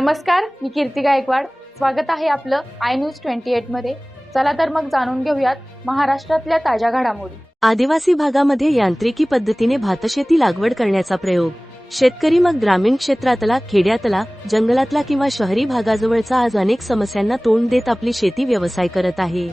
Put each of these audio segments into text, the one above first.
नमस्कार मी कीर्ती गायकवाड. स्वागत आहे आपलं आय न्यूज ट्वेंटी एटमध्ये. चला तर मग जाणून घेऊयात महाराष्ट्रातल्या ताज्या घडामोडी. आदिवासी भागामध्ये यांत्रिकी पद्धतीने भातशेती लागवड करण्याचा प्रयोग. शेतकरी मग ग्रामीण क्षेत्रातला खेड्यातला जंगलातला किंवा शहरी भागाजवळचा आज अनेक समस्यांना तोंड देत आपली शेती व्यवसाय करत आहे.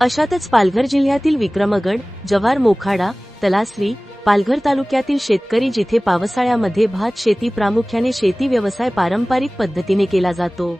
अशातच पालघर जिल्ह्यातील विक्रमगड जव्हार मोखाडा तलासरी पालघर तालुक्यातील शेतकरी जिथे पावसाळ्यामध्ये भात शेती प्रामुख्याने शेती व्यवसाय पारंपरिक पद्धतीने केला जातो.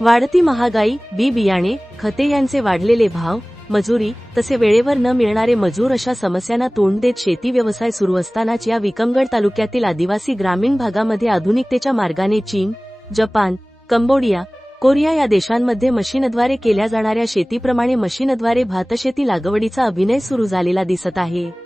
वाढती महागाई बी बियाणे खते यांचे वाढलेले भाव मजुरी तसे वेळेवर न मिळणारे मजूर अशा समस्यांना तोंड देत शेती व्यवसाय सुरू असतानाच या विकमगड तालुक्यातील आदिवासी ग्रामीण भागामध्ये आधुनिकतेच्या मार्गाने चीन जपान कंबोडिया कोरिया या देशांमध्ये मशीनद्वारे केल्या जाणाऱ्या शेतीप्रमाणे मशीनद्वारे भातशेती लागवडीचा अभिनय सुरू झालेला दिसत आहे.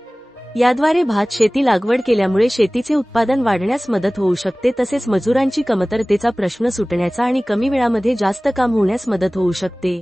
याद्वारे भात शेती लागवड केल्यामुळे शेतीचे उत्पादन वाढण्यास मदत होऊ शकते तसेच मजुरांची कमतरतेचा प्रश्न सुटण्याचा आणि कमी वेळामध्ये जास्त काम होण्यास मदत होऊ शकते.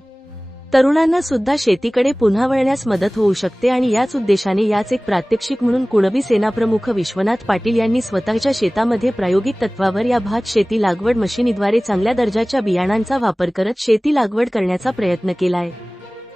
तरुणांना सुद्धा शेतीकडे पुन्हा वळण्यास मदत होऊ शकते आणि याच उद्देशाने याच एक प्रात्यक्षिक म्हणून कुणबी सेनाप्रमुख विश्वनाथ पाटील यांनी स्वतःच्या शेतामध्ये प्रायोगिक तत्वावर या भात शेती लागवड मशिनीद्वारे चांगल्या दर्जाच्या बियाणांचा वापर करत शेती लागवड करण्याचा प्रयत्न केलाय.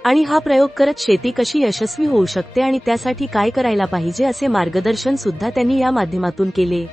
आणि हा प्रयोग करत शेती कशी यशस्वी होऊ शकते आणि त्यासाठी काय करायला पाहिजे असे मार्गदर्शन सुद्धा त्यांनी या माध्यमातून केले.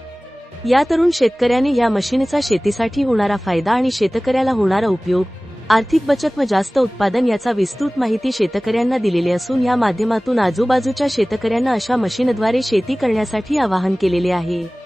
या तरुण शेतकऱ्याने या मशीनचा शेतीसाठी होणारा फायदा आणि शेतकऱ्याला होणारा उपयोग आर्थिक बचत व जास्त उत्पादन याचा विस्तृत माहिती शेतकऱ्यांना दिलेली असून या माध्यमातून आजूबाजूच्या शेतकऱ्यांना अशा मशीनद्वारे शेती करण्यासाठी आवाहन केलेले आहे.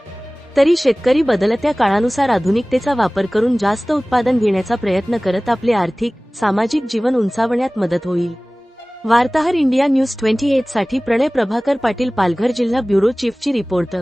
तरी शेतकरी बदलत्या काळानुसार आधुनिकतेचा वापर करून जास्त उत्पादन घेण्याचा प्रयत्न करत आपले आर्थिक सामाजिक जीवन उंचावण्यात मदत होईल. वार्ताहर इंडिया न्यूज ट्वेंटी एटसाठी प्रणय प्रभाकर पाटील पालघर जिल्हा ब्युरो चीफची रिपोर्ट.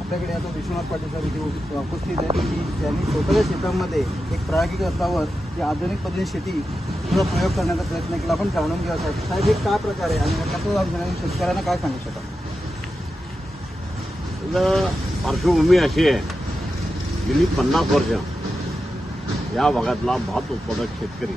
आपल्याकडे आता विश्वनाथ पाटील सर इथे उपस्थित आहेत. की त्यांनी स्वतःच्या शेतामध्ये एक प्रायोगिक तत्वावर जी आधुनिक पद्धतीने शेती प्रयोग करण्याचा प्रयत्न केला आपण जाणून घ्या साहेब. साहेब हे काय प्रकार आहे आणि कसं जाऊन शेतकऱ्यांना काय सांगू शकाल? पार्श्वभूमी अशी आहे. गेली पन्नास वर्ष. या भागातला भात उत्पादक शेतकरी.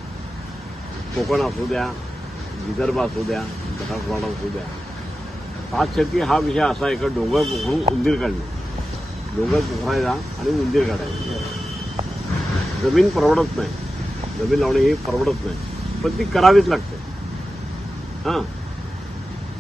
कोकण असू द्या विदर्भ असू द्या मराठवाडा असू द्या. भात शेती हा विषय असा आहे का डोंगर पोखरून उंदीर काढणे. डोंगर पोखरायचा आणि उंदीर काढायचा जमीन परवडत नाही. जमीन लावणे ही परवडत नाही. पण ती करावीच लागते. हां.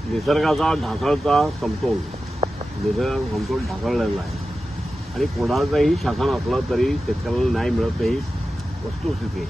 निसर्गाचा ढासळचा समतोल निसर्गाचा समतोल ढाकळलेला आहे आणि कोणाचाही शासन असला तरी शेतकऱ्याला न्याय मिळत नाही वस्तुस्थिती.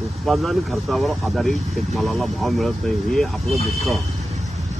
उत्पादन खर्चावर आधारित शेतमालाला भाव मिळत नाही हे आपलं दुःख.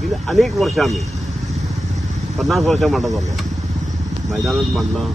गेली अनेक वर्ष आम्ही पन्नास वर्ष मांडत आलो. मैदानात मांडलं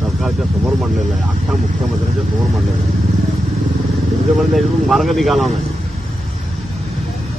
सरकारच्या समोर मांडलेलं आहे अख्ख्या मुख्यमंत्र्यांच्या समोर मांडलेलं आहे. तुमच्यापर्यंत त्याच्यातून मार्ग निघाला नाही.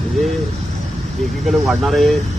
म्हणजे एकीकडे वाढणारे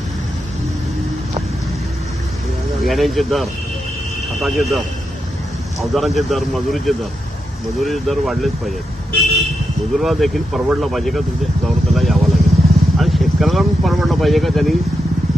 बियाण्यांचे दर खताचे दर अवजारांचे दर मजुरीचे दर मजुरीचे दर वाढलेच पाहिजेत. मजुराला देखील परवडलं पाहिजे का तुमच्या शेतावर त्याला यावं लागेल? आणि शेतकऱ्याला पण परवडलं पाहिजे का त्यांनी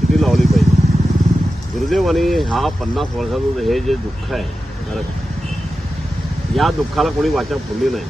किती लावली पाहिजे? दुर्दैवाने हा पन्नास वर्षाचं हे जे दुःख आहे खरं या दुःखाला कोणी वाचा फोडली नाही.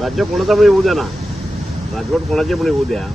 राज्य कोणाचा पण येऊ द्या ना. राजवट कोणाचे पण येऊ द्या.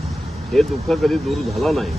हे दुःख कधी दूर झालं नाही.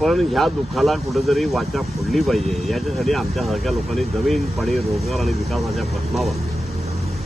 पण ह्या दुःखाला कुठेतरी वाचा फोडली पाहिजे. याच्यासाठी आमच्यासारख्या लोकांनी जमीन पाणी रोजगार आणि विकासाच्या प्रश्नावर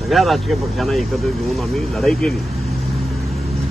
सगळ्या राजकीय पक्षांना एकत्रित घेऊन आम्ही लढाई केली.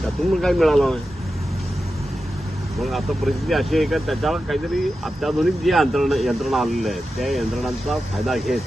त्यातून मग काही मिळालं नाही? मग आता परिस्थिती अशी आहे का त्याच्यावर काहीतरी अत्याधुनिक जी यंत्रणा यंत्रणा आलेल्या आहेत त्या यंत्रणांचा फायदा घेत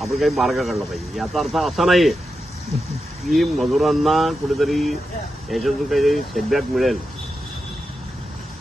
आपण काही मार्ग काढला पाहिजे. याचा अर्थ असा नाहीये की मजुरांना कुठेतरी याच्यातून काहीतरी सेटबॅक मिळेल.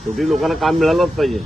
शेवटी लोकांना काम मिळालंच पाहिजे.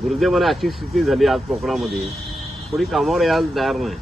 दुर्दैवाने अशी स्थिती झाली आज कोकणामध्ये. कोणी कामावर यायला तयार नाही.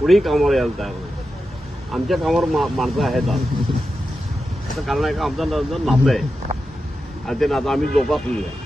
कुणीही कामावर यायला तयार नाही. आमच्या कामावर मा- माणसं आहेत आज. आता कारण आहे का आमचं नातं आहे. आणि ते नातं आम्ही जोपासलेलं आहे.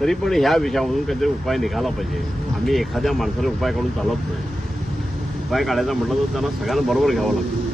तरी पण ह्या विषयामधून काहीतरी उपाय निघाला पाहिजे. आम्ही एखाद्या माणसाने उपाय काढून चालत नाही. उपाय काढायचा म्हटलं तर त्यांना सगळ्यांना बरोबर घ्यावं लागतं.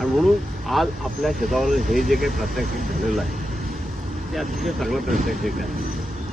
आणि म्हणून आज आपल्या शेतावर हे जे काही प्रात्यक्षिक झालेलं आहे ते अतिशय चांगलं प्रात्यक्षिक आहे.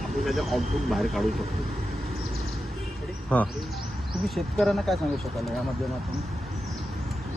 आपण त्याचं आउटपुट बाहेर काढू शकतो. तुम्ही शेतकऱ्यांना काय सांगू शकाल या माध्यमातून?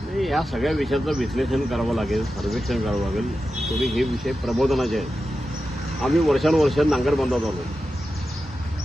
नाही या सगळ्या विषयाचं विश्लेषण करावं लागेल सर्वेक्षण करावं लागेल. थोडी हे विषय प्रबोधनाचे आहेत. आम्ही वर्षानुवर्ष नांगर बांधत आलो.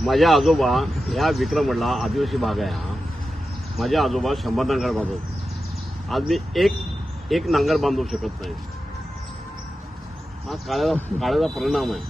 माझ्या आजोबा ह्या विक्रमगडला आदिवासी भाग आहे हा. माझे आजोबा शंभर नांगर बांधत. आज मी एक एक नांगर बांधू शकत नाही. हा काळाचा काळाचा परिणाम आहे.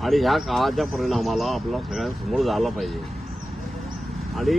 आणि ह्या काळाच्या परिणामाला आपला सगळ्यांना समोर जायला पाहिजे. आणि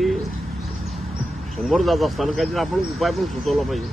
समोर जात असताना काहीतरी आपण उपाय पण सुचवला पाहिजे.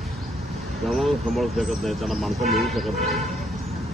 त्यांना सांभाळू शकत नाही त्यांना माणसं मिळू शकत नाही.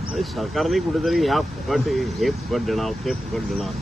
आणि सरकारने कुठेतरी ह्या फुकट हे फुकट देणार ते फुकट देणार.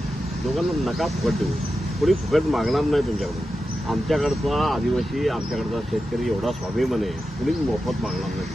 लोकांना नका फुकट देऊ. कोणी फुकट मागणार नाही तुमच्याकडून. आमच्याकडचा आदिवासी आमच्याकडचा शेतकरी एवढा स्वाभिमान आहे. कुणीच मोफत मागणार नाही.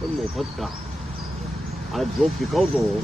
पण मोफत का? आणि जो पिकवतो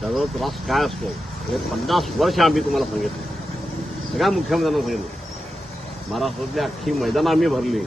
त्याचा त्रास काय असतो? हे पन्नास वर्ष आम्ही तुम्हाला सांगितलं. सगळ्या मुख्यमंत्र्यांना सांगितलं. महाराष्ट्रातली अख्खी मैदानं आम्ही भरली.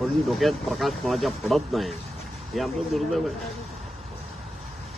पण डोक्यात प्रकाश कोणाच्या पडत नाही हे आमचं दुर्दैव आहे.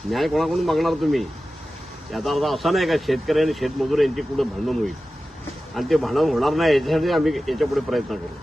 न्याय कोणाकडून मागणार तुम्ही? याचा अर्थ असा नाही का शेतकरी आणि शेतमजूर यांची कुठं भांडण होईल? आणि ते भांडण होणार नाही याच्यासाठी आम्ही याच्यापुढे प्रयत्न करू.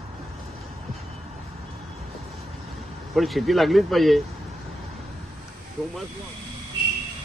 पण शेती लागलीच पाहिजे.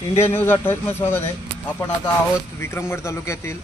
इंडिया न्यूज अठ्ठावीसमध्ये स्वागत आहे. आपण आता आहोत विक्रमगड तालुक्यातील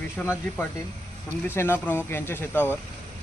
विश्वनाथजी पाटील कुणबी सेना प्रमुख यांच्या शेतावर.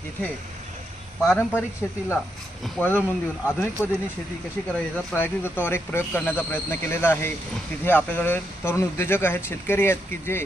इथे पारंपरिक शेतीला वळण देऊन आधुनिक पद्धतीने शेती कशी करावी याचा प्रायोगिक तत्वावर एक प्रयोग करण्याचा प्रयत्न केलेला आहे. तिथे आपल्याकडे तरुण उद्योजक आहेत शेतकरी आहेत की जे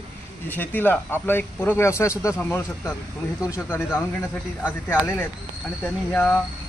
शेतीला आपला एक पूरक व्यवसाय सुद्धा सांभाळू शकतात. हे करू शकता आणि जाणून घेण्यासाठी आज इथे आलेले आहेत. आणि त्यांनी ह्या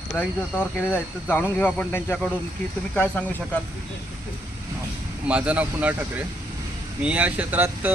प्रायोगिक तत्वावर केलेलं आहे तर जाणून घेऊ आपण त्यांच्याकडून की तुम्ही काय सांगू शकाल? माझं नाव कुणाल ठाकरे. मी या क्षेत्रात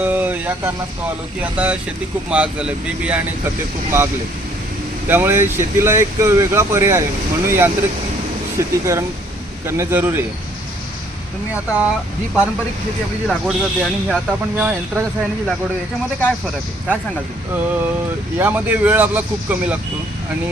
या कारणास्तव आलो की आता शेती खूप महाग झाली. बी बियाणे खते खूप महागले. त्यामुळे शेतीला एक वेगळा पर्याय आहे. म्हणून यांत्रिक शेतीकरण करणे जरुरी आहे. तुम्ही आता ही पारंपरिक शेती आपली जी लागवड जाते आणि ही आता आपण या यंत्राच्या सहाय्याने जी लागवड याच्यामध्ये काय फरक आहे? काय सांगाल तुम्ही? यामध्ये वेळ आपला खूप कमी लागतो आणि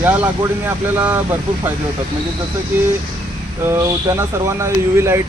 या लागवडीने आपल्याला भरपूर फायदे होतात. म्हणजे जसं की त्यांना सर्वांना यू व्ही लाइट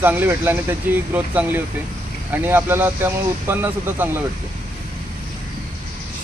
चांगली भेटल्याने त्याची ग्रोथ चांगली होते आणि आपल्याला त्यामुळे उत्पन्नसुद्धा चांगलं भेटते.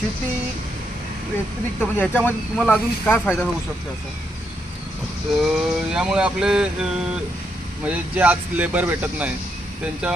शेती व्यतिरिक्त म्हणजे याच्यामध्ये तुम्हाला अजून काय फायदा होऊ शकतो असं यामुळे आपले म्हणजे जे आज लेबर भेटत नाही त्यांच्या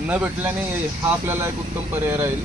न भेटल्याने हा आपल्याला एक उत्तम पर्याय राहील.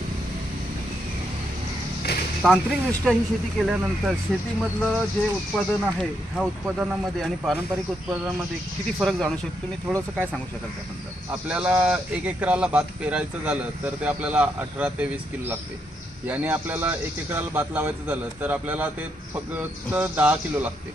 तांत्रिकदृष्ट्या ही शेती केल्यानंतर शेतीमधलं जे उत्पादन आहे ह्या उत्पादनामध्ये आणि पारंपरिक उत्पादनामध्ये किती फरक जाणू शकतो? तुम्ही थोडंसं काय सांगू शकाल त्याबद्दल? आपल्याला एक एकराला भात पेरायचं झालं तर ते आपल्याला अठरा ते वीस किलो लागते. याने आपल्याला एक एकराला भात लावायचं झालं तर आपल्याला ते फक्त दहा किलो लागते.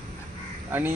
आणि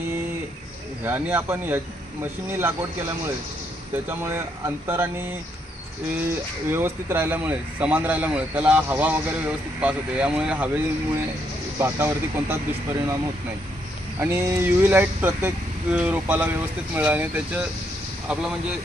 ह्याने आपण ह्या मशीननी लागवड केल्यामुळे त्याच्यामुळे अंतर आणि व्यवस्थित राहिल्यामुळे समान राहिल्यामुळे त्याला हवा वगैरे व्यवस्थित पास होते. यामुळे हवेमुळे भातावरती कोणताच दुष्परिणाम होत नाही. आणि यू व्ही लाइट प्रत्येक रोपाला व्यवस्थित मिळाल्याने त्याचं आपलं म्हणजे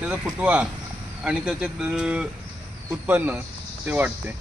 त्याचा फुटवा आणि त्याचे उत्पन्न ते वाढते.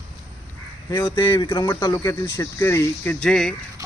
हे होते विक्रमगड तालुक्यातील शेतकरी की जे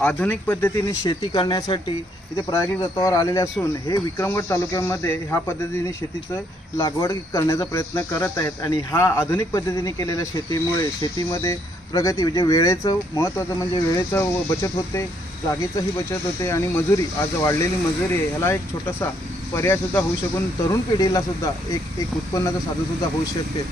आधुनिक पद्धतीने शेती करण्यासाठी इथे प्रायोगिक तत्वावर आलेले असून हे विक्रमगड तालुक्यामध्ये ह्या पद्धतीने शेतीचं लागवड करण्याचा प्रयत्न करत आहेत आणि हा आधुनिक पद्धतीने केलेल्या शेतीमुळे शेतीमध्ये प्रगती म्हणजे वेळेचं महत्त्वाचं म्हणजे वेळेचं बचत होते जागेचंही बचत होते आणि मजुरी आज वाढलेली मजुरी आहे ह्याला एक छोटासा पर्यायसुद्धा होऊ शकून तरुण पिढीला सुद्धा एक एक उत्पन्नाचं साधनसुद्धा होऊ शकते.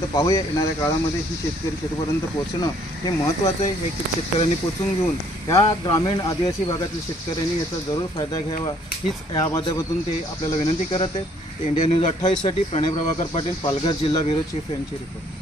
तर पाहूया येणाऱ्या काळामध्ये ही शेतकरी शेतीपर्यंत पोहोचणं हे महत्त्वाचं आहे. हे शेतकऱ्यांनी पोचून घेऊन ह्या ग्रामीण आदिवासी भागातील शेतकऱ्यांनी याचा जरूर फायदा घ्यावा. हीच या माध्यमातून ते आपल्याला विनंती करत आहेत. इंडिया न्यूज अठ्ठावीससाठी प्रणय प्रभाकर पाटील पालघर जिल्हा ब्युरो चीफ यांची रिपोर्ट